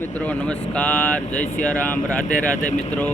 મિત્રો, નમસ્કાર. જય સિયારામ. રાધે રાધે, મિત્રો.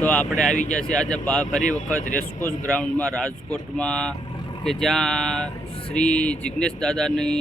તો આપણે આવી ગયા છીએ આજે ફરી વખત રેસકોર્સ ગ્રાઉન્ડમાં, રાજકોટમાં, કે જ્યાં શ્રી જિગ્નેશ દાદાની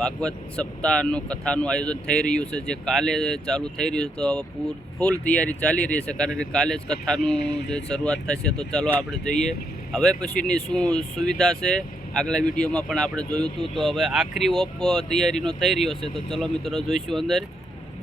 ભાગવત સપ્તાહનું કથાનું આયોજન થઈ રહ્યું છે. જે કાલે ચાલુ થઈ રહ્યું છે, તો હવે પૂર, ફૂલ તૈયારી ચાલી રહી છે, કારણ કે કાલે જ કથાનું જે શરૂઆત થશે, તો ચાલો આપણે જઈએ. હવે પછીની શું સુવિધા છે? આગલા વિડીયોમાં પણ આપણે જોયું હતું. તો હવે આખરી ઓપ તૈયારીનો થઈ રહ્યો છે. તો ચલો મિત્રો, જોઈશું અંદર.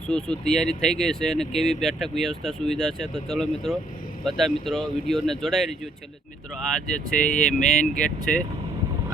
શું શું તૈયારી થઈ ગઈ છે અને કેવી બેઠક વ્યવસ્થા સુવિધા છે, તો ચલો મિત્રો, બધા મિત્રો વિડીયોને જોડાઈ રહેજો. છેલ્લે મિત્રો, આ જે છે એ મેઇન ગેટ છે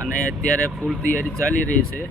અને અત્યારે ફૂલ તૈયારી ચાલી રહી છે.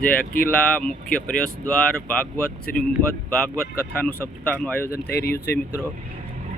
જે અકીલા મુખ્ય પ્રવેશ દ્વાર, ભાગવત શ્રીમદ ભાગવત કથાનું, સપ્તાહનું આયોજન થઈ રહ્યું છે મિત્રો,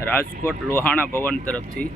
રાજકોટ લોહાણા ભવન તરફથી.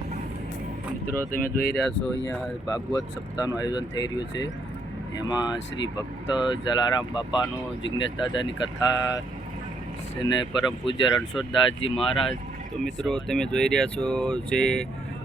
મિત્રો, તમે જોઈ રહ્યા છો, અહીંયા ભાગવત સપ્તાહનું આયોજન થઈ રહ્યું છે. એમાં શ્રી ભક્ત જલારામ બાપાનું જિજ્ઞેશ દાદાની કથા અને પરમ પૂજ્ય રણછોડદાસજી મહારાજ. તો મિત્રો, તમે જોઈ રહ્યા છો જે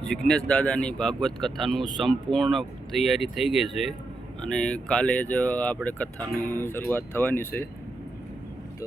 જિજ્ઞેશ દાદાની ભાગવત કથાનું સંપૂર્ણ તૈયારી થઈ ગઈ છે અને કાલે જ આપણે કથાની શરૂઆત થવાની છે. તો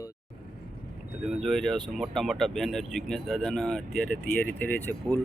તમે જોઈ રહ્યા છો મોટા મોટા બેનર જિજ્ઞેશ દાદાના અત્યારે તૈયારી થઈ રહી છે ફૂલ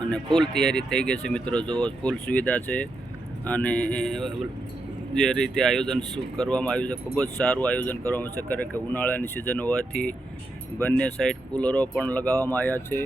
અને ફૂલ તૈયારી થઈ ગઈ છે મિત્રો. જો ફૂલ સુવિધા છે અને જે રીતે આયોજન કરવામાં આવ્યું છે, ખૂબ જ સારું આયોજન કરવામાં છે. કારણ કે ઉનાળાની સિઝન હોવાથી બંને સાઈડ કુલરો પણ લગાવવામાં આવ્યા છે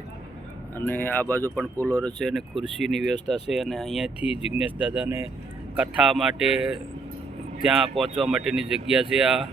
અને આ બાજુ પણ કુલરો છે અને ખુરશીની વ્યવસ્થા છે અને અહીંયાથી જિજ્ઞેશ દાદાને કથા માટે ત્યાં પહોંચવા માટેની જગ્યા છે આ.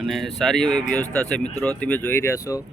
અને સારી એવી વ્યવસ્થા છે મિત્રો, તમે જોઈ રહ્યા છો.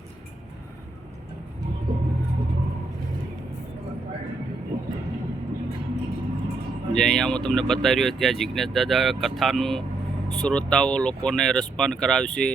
જે અહીંયા હું તમને બતાવી રહ્યો ત્યાં જિજ્ઞેશ દાદા કથાનું શ્રોતાઓ લોકોને રસપાન કરાવશે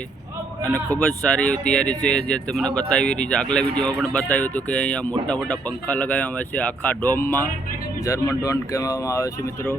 અને ખૂબ જ સારી એવી તૈયારી છે જે તમને બતાવી રહી છે. આગલા વિડીયોમાં પણ બતાવ્યું હતું કે અહીંયા મોટા મોટા પંખા લગાવવામાં આવે છે, આખા ડોમમાં જર્મન ડોન કહેવામાં આવે છે મિત્રો.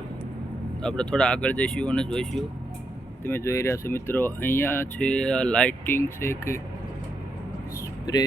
તો આપણે થોડા આગળ જઈશું અને જોઈશું. તમે જોઈ રહ્યા છો મિત્રો, અહીંયા છે, આ લાઇટિંગ છે કે સ્પ્રે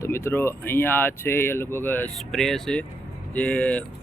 તો મિત્રો, અહીંયા આ છે, એ લગભગ સ્પ્રે છે. જે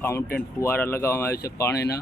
ફાઉન્ટેન ફુવારા લગાવવામાં આવે છે પાણીના.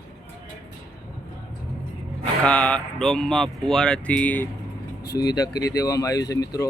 આખા ડોમમાં ફુવારાથી સુવિધા કરી દેવામાં આવી છે મિત્રો.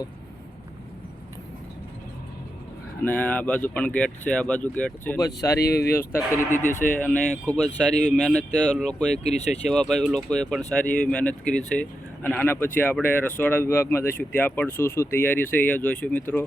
અને આ બાજુ પણ ગેટ છે, આ બાજુ ગેટ છે. ખૂબ જ સારી એવી વ્યવસ્થા કરી દીધી છે અને ખૂબ જ સારી એવી મહેનત લોકોએ કરી છે સેવાભાઈ લોકોએ પણ સારી એવી મહેનત કરી છે. અને આના પછી આપણે રસોડા વિભાગમાં જઈશું, ત્યાં પણ શું શું તૈયારી છે એ જોઈશું મિત્રો.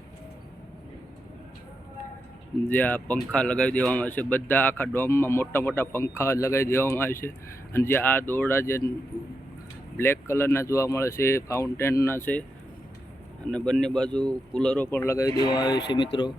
જે આ પંખા લગાવી દેવામાં આવે છે. બધા આખા ડોમમાં મોટા મોટા પંખા લગાવી દેવામાં આવે છે. અને જે આ દોરડા જે બ્લેક કલરના જોવા મળે છે, એ ફાઉન્ટેનના છે. અને બંને બાજુ કુલરો પણ લગાવી દેવામાં આવે છે મિત્રો.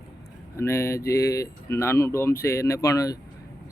અને જે નાનું ડોમ છે, એને પણ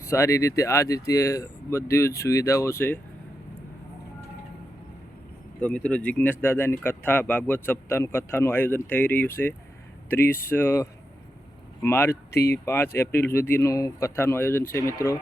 સારી રીતે આ જ રીતે બધી જ સુવિધાઓ છે. તો મિત્રો, જિજ્ઞેશ દાદાની કથા, ભાગવત સપ્તાહનું કથાનું આયોજન થઈ રહ્યું છે. ત્રીસ માર્ચથી પાંચ એપ્રિલ સુધીનું કથાનું આયોજન છે મિત્રો.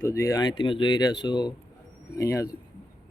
તો જે અહીં તમે જોઈ રહ્યા છો, અહીંયા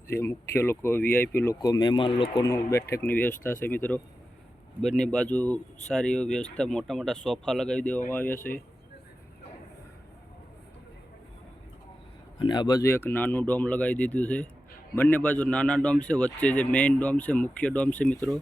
જે મુખ્ય લોકો વીઆઈપી લોકો, મહેમાન લોકોનું બેઠકની વ્યવસ્થા છે મિત્રો. બંને બાજુ સારી એવી વ્યવસ્થા, મોટા મોટા સોફા લગાવી દેવામાં આવ્યા છે. અને આ બાજુ એક નાનું ડોમ લગાવી દીધું છે. બંને બાજુ નાના ડોમ છે, વચ્ચે જે મેઇન ડોમ છે, મુખ્ય ડોમ છે મિત્રો.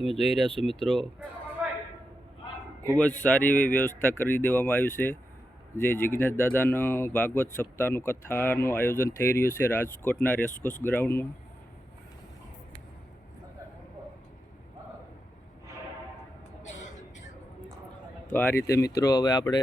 તમે જોઈ રહ્યા છો મિત્રો. ખૂબ જ સારી એવી વ્યવસ્થા કરી દેવામાં આવી છે. જે જિજ્ઞેશ દાદાનો ભાગવત સપ્તાહનું કથાનું આયોજન થઈ રહ્યું છે રાજકોટના રેસકોર્સ ગ્રાઉન્ડમાં. તો આ રીતે મિત્રો હવે આપણે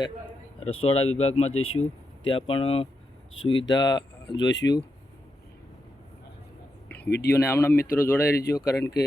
રસોડા વિભાગમાં જઈશું. ત્યાં પણ સુવિધા જોઈશું. વિડીયોને હમણાં મિત્રો જોડાઈ રહીજો, કારણ કે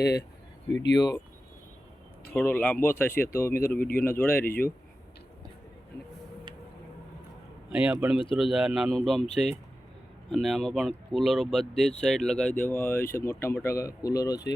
વીડિયો થોડો લાંબો થશે તો મિત્રો વિડીયોને જોડાઈ રહીજો. અહીંયા પણ મિત્રો જ આ નાનું ડોમ છે અને આમાં પણ કૂલરો બધે જ સાઈડ લગાવી દેવામાં આવે છે, મોટા મોટા કૂલરો છે.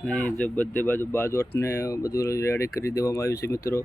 અને અહીં જે બધે બાજુ બાજોટને બધું રેડી કરી દેવામાં આવ્યું છે મિત્રો.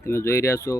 તમે જોઈ રહ્યા છો,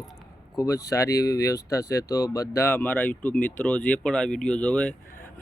ખૂબ જ સારી એવી વ્યવસ્થા છે. તો બધા અમારા યુટ્યુબ મિત્રો જે પણ આ વીડિયો જોવે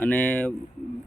અને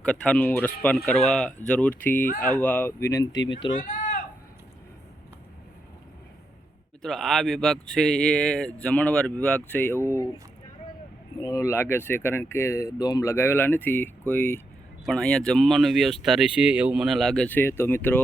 કથાનું રસપાન કરવા જરૂરથી આવવા વિનંતી મિત્રો. મિત્રો, આ વિભાગ છે એ જમણવાર વિભાગ છે એવું લાગે છે, કારણ કે ડોમ લગાવેલા નથી કોઈ, પણ અહીંયા જમવાની વ્યવસ્થા રહેશે એવું મને લાગે છે. તો મિત્રો,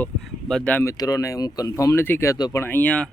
બધા મિત્રોને હું કન્ફર્મ નથી કહેતો, પણ અહીંયા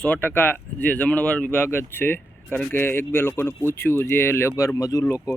સો ટકા જે જમણવાર વિભાગ જ છે. કારણ કે એક બે લોકોને પૂછ્યું, જે લેબર મજૂર લોકો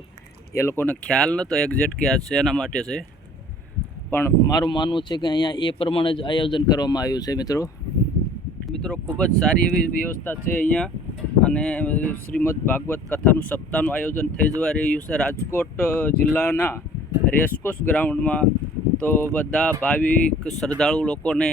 એ લોકોને ખ્યાલ નહોતો એક્ઝેક્ટ કે આ શેના માટે છે. પણ મારું માનવું છે કે અહીંયા એ પ્રમાણે જ આયોજન કરવામાં આવ્યું છે મિત્રો. મિત્રો, ખૂબ જ સારી એવી વ્યવસ્થા છે અહીંયા. અને શ્રીમદ ભાગવત કથાનું સપ્તાહનું આયોજન થઈ જવા રહ્યું છે. રાજકોટ જિલ્લાના રેસકોર્સ ગ્રાઉન્ડમાં. તો બધા ભાવિક, શ્રદ્ધાળુ લોકોને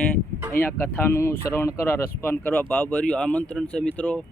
અહીંયા કથાનું શ્રવણ કરવા, રસપાન કરવા, ભાવભર્યું આમંત્રણ છે મિત્રો.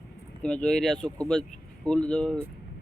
તમે જોઈ રહ્યા છો, ખૂબ જ ફૂલ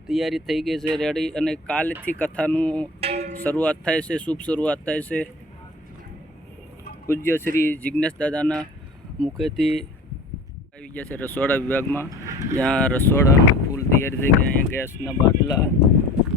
તૈયારી થઈ ગઈ છે રેડી અને કાલથી કથાનું શરૂઆત થાય છે, શુભ શરૂઆત થાય છે. પૂજ્ય શ્રી જિજ્ઞેશ દાદાના મુખેથી આવી ગયા છે રસોડા વિભાગમાં. જ્યાં રસોડાનું ફૂલ તૈયારી થઈ ગઈ, અહીંયા ગેસના બાટલા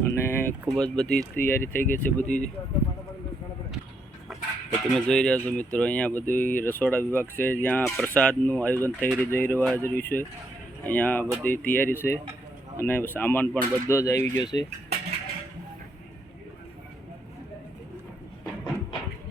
અને ખૂબ જ બધી તૈયારી થઈ ગઈ છે બધી. તમે જોઈ રહ્યા છો મિત્રો, અહીંયા બધી રસોડા વિભાગ છે, જ્યાં પ્રસાદનું આયોજન થઈ જઈ રહ્યા રહ્યું છે. અહીંયા બધી તૈયારી છે. અને સામાન પણ બધો જ આવી ગયો છે.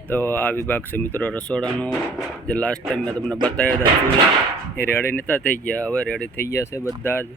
તો આ વિભાગ છે મિત્રો રસોડાનો. જે લાસ્ટ ટાઈમ મેં તમને બતાવ્યા હતા ચૂલા, એ રેડી નહોતા થઈ ગયા, હવે રેડી થઈ ગયા છે બધા જ.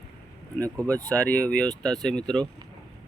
અને ખૂબ જ સારી વ્યવસ્થા છે મિત્રો.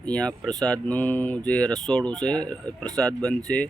અહીંયા પ્રસાદનું જે રસોડું છે પ્રસાદ બંધ છે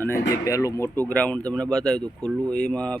અને જે પહેલું મોટું ગ્રાઉન્ડ તમને બતાવ્યું હતું ખુલ્લું, એમાં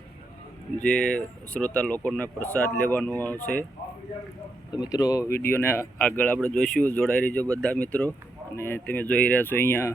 જે શ્રોતા લોકોને પ્રસાદ લેવાનો છે. તો મિત્રો, વિડીયોને આગળ આપણે જોઈશું. જોડાઈ રહીજો બધા મિત્રો. અને તમે જોઈ રહ્યા છો અહીંયા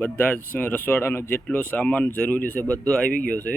બધા જ રસોડાનો જેટલો સામાન જરૂરી છે, બધો આવી ગયો છે.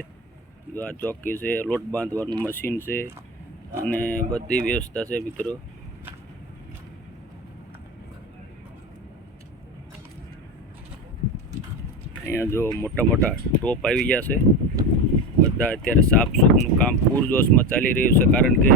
જો આ ચોકી છે, લોટ બાંધવાનું મશીન છે અને બધી વ્યવસ્થા છે મિત્રો. અહીંયા જો મોટા મોટા ટોપ આવી ગયા છે. બધા અત્યારે સાફ સૂફનું કામ પૂરજોશમાં ચાલી રહ્યું છે, કારણ કે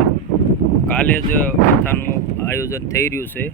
કાલે જ કથાનું આયોજન થઈ રહ્યું છે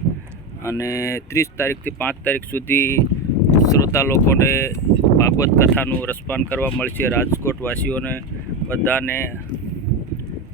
અને ત્રીસ તારીખથી પાંચ તારીખ સુધી શ્રોતા લોકોને ભાગવત કથાનું રસપાન કરવા મળશે. રાજકોટવાસીઓને બધાને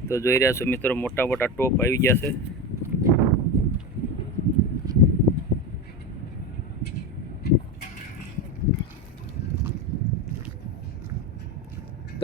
તો જોઈ રહ્યા છો મિત્રો મોટા મોટા ટોપ આવી ગયા છે.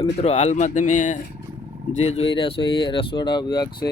તો મિત્રો હાલમાં તમે જે જોઈ રહ્યા છો એ રસોડા વિભાગ છે.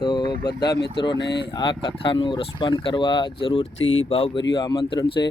તો બધા મિત્રોને આ કથાનું રસપાન કરવા જરૂરથી ભાવભર્યું આમંત્રણ છે.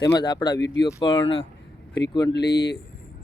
તેમજ આપણા વીડિયો પણ ફ્રિકવન્ટલી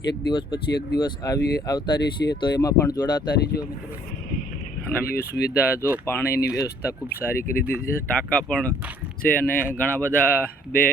એક દિવસ પછી એક દિવસ આવી આવતા રહેશે. તો એમાં પણ જોડાતા રહેજો મિત્રો. અને એવી સુવિધા જો પાણીની વ્યવસ્થા ખૂબ સારી કરી દીધી છે. ટાંકા પણ છે અને ઘણા બધા બે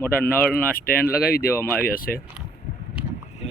મોટા નળના સ્ટેન્ડ લગાવી દેવામાં આવ્યા છે.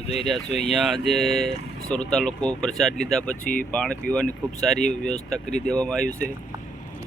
જોઈ રહ્યા છો. અહીંયા જે શ્રોતા લોકો પ્રસાદ લીધા પછી પાણી પીવાની ખૂબ સારી વ્યવસ્થા કરી દેવામાં આવી છે,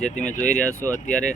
જે તમે જોઈ રહ્યા છો અત્યારે.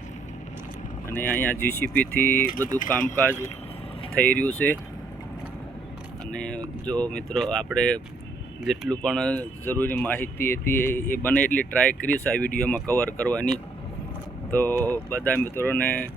અને અહીંયા જીસીપીથી બધું કામકાજ થઈ રહ્યું છે. અને જો મિત્રો આપણે જેટલું પણ જરૂરી માહિતી હતી એ- બને એટલી ટ્રાય કરીશ આ વિડીયોમાં કવર કરવાની. તો બધા મિત્રોને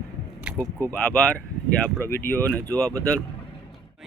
ખૂબ ખૂબ આભાર કે આપણો વિડીયોને જોવા બદલ.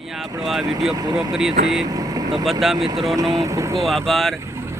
અહીંયા આપણો આ વીડિયો પૂરો કરીએ છીએ. તો બધા મિત્રોનો ખૂબ ખૂબ આભાર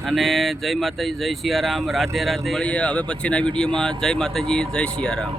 અને જય માતાજી જય સિયારામ રાધે રાધે. મળીએ. હવે પછીના વિડીયોમાં. જય માતાજી જય સિયારામ